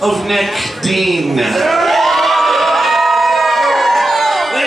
of Nick Dean. Ladies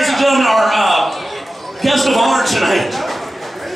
and gentlemen, our uh, guest of honor tonight,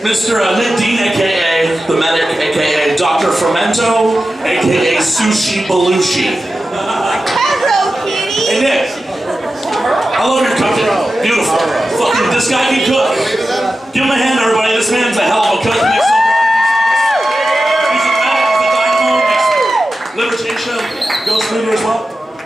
Mr. Uh, Nick Dean, aka the medic, aka Dr. Fermento, aka Sushi Belushi. Hello, kitty. Hey Nick, I love your cooking. Beautiful. Fucking, this guy can cook.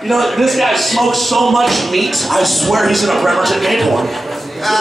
You know, this guy smokes so much meat, I swear he's in a Bremerton gay porn. I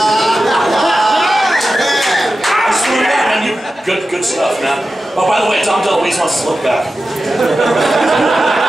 swear to God, man, you, good, good stuff, man. Oh, by the way, Tom DeLuise wants to look back.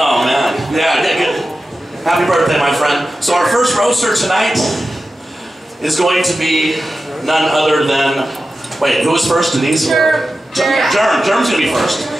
Oh man, yeah, yeah, good. Happy birthday, my friend. So our first roaster tonight is going to be none other than. Wait, who was first, Denise? Germ. Germ. Germ. Germ's gonna be first.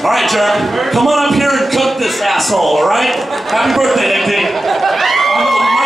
All right, Germ, come on up here and cook this asshole. All right? Happy birthday, Nick Mike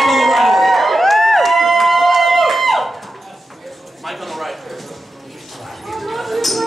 on the right. Mike on the right.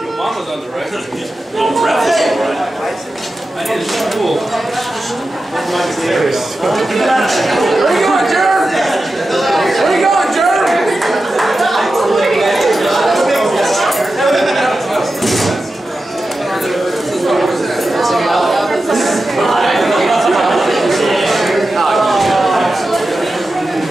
Your mama's on the right. Little breath is on right. I need a stool. Where you going, Germ? Where you going, Germ?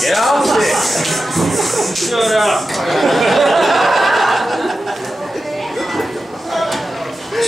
Get out there. Shut up.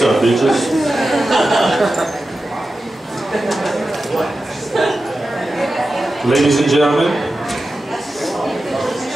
Up? Ladies and gentlemen,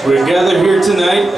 we're gathered here tonight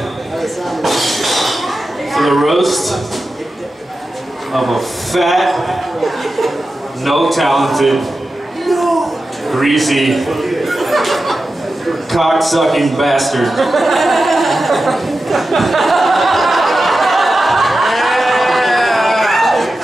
for the roast of a fat, no talented, greasy, cock-sucking bastard.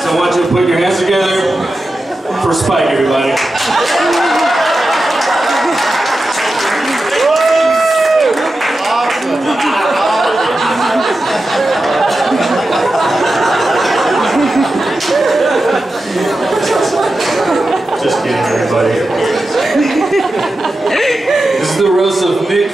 So I want you to put your hands together for Spike, everybody. Is the roast of Nick,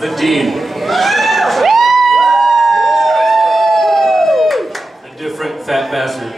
the Dean. A different fat bastard.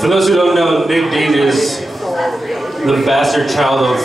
For those who don't know, Nick Dean is the bastard child of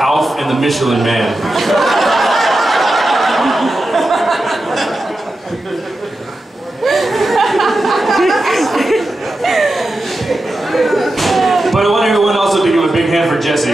Alf and the Michelin Man. But I want everyone also to give a big hand for Jesse.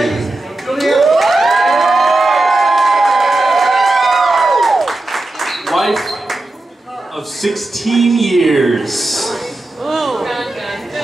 Wife of 16 years.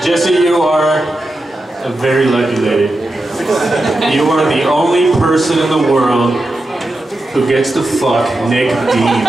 Jesse, you are a very lucky lady. You are the only person in the world who gets to fuck Nick Dean.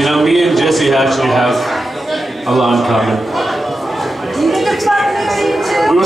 You know, me and Jesse actually have a lot in common. Do you think fun to see you too?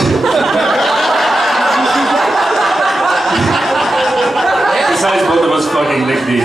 Besides both of us fucking Nick Dean.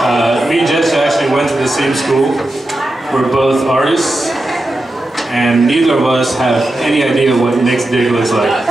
Uh, me and Jesse actually went to the same school. We're both artists, and neither of us have any idea what Nick's dick looks like.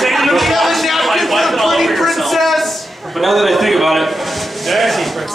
Taking the like wiping all over yourself. But now that I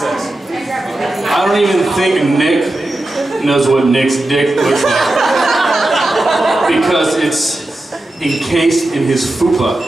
I don't even think Nick knows what Nick's dick looks like. Because it's encased in his fupa.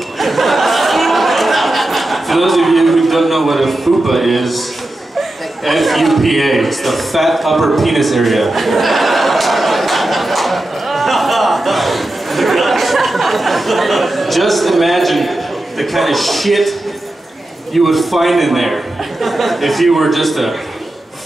For those of you who don't know what a fupa is, F-U-P-A, it's the fat upper penis area. Just imagine the kind of shit you would find in there if you were just to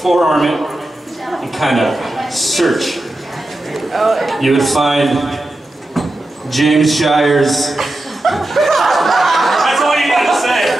forearm it and kind of search. You would find James Shire's. That's all you need to say.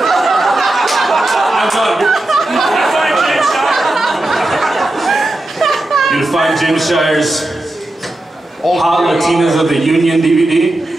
I'm done. That's why James Shire. You'd find James Shire's Hot Latinas of the Union DVD.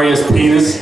Darius Penis.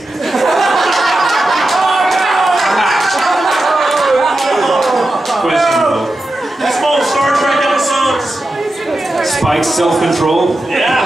Questionable. These old Star Trek episodes. Spike self control. Yeah.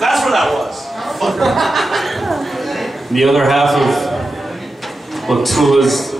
That's where that was. The other half of Latula's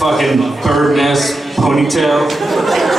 fucking bird nest ponytail.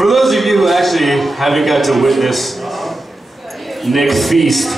For those of you who actually haven't got to witness Nick Feast,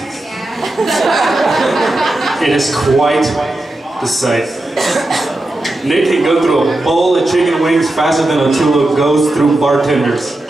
it is quite the sight. Nick can go through a bowl of chicken wings faster than a tulip goes through bartenders.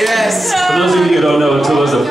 Yes. For those of you who don't know,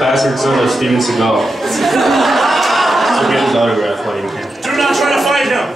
bastard son of Steven Seagal. So get his autograph while you can. Do not try to fight him.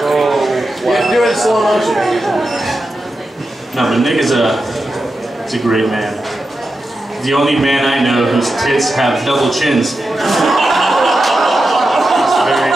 Oh, he's doing slow motion. No, but Nick is a, is a great man. The only man I know whose tits have double chins. It's very,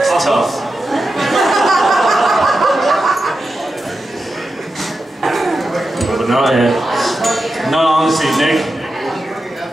it's tough. But no, uh, no, honestly, Nick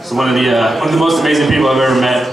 is one of the uh, one of the most amazing people I've ever met.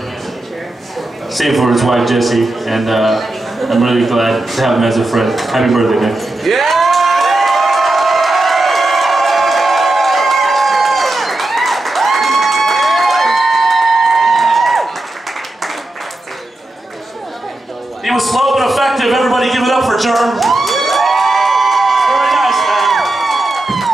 Save for his wife Jessie, and uh, I'm really glad to have him as a friend. Happy birthday, Nick. Yeah. He was slow but effective. Everybody give it up for Germ.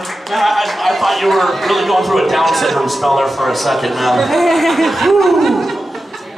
To Man, I, I, I thought you were really going through a Down syndrome spell there for a second, man.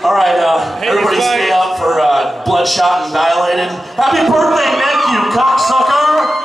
All right, uh, everybody stay up for uh, Bloodshot and Dilated. Happy birthday, Nick, you cocksucker!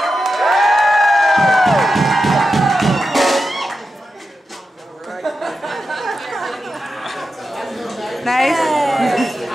Nice.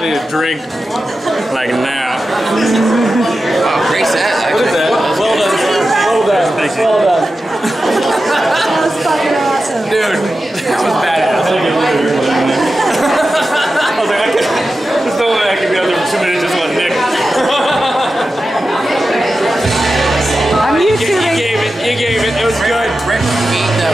Need a drink like now. Wow, great set. Actually. Well done. Well done. Thank you.